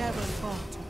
never falter.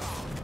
Shut!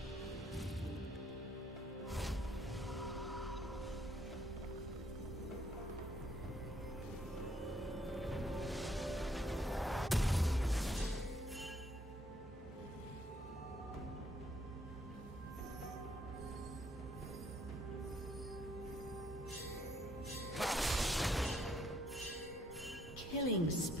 Killing spree.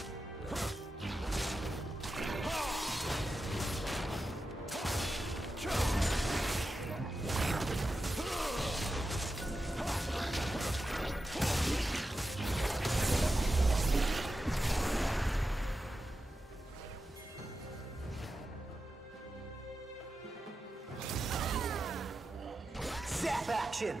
Action!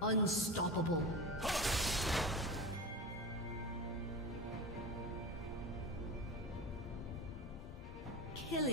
Unstoppable.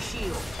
Shield!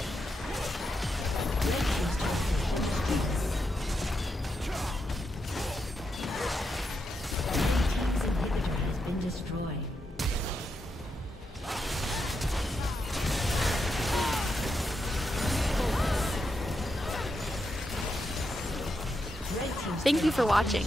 Thank you for watching.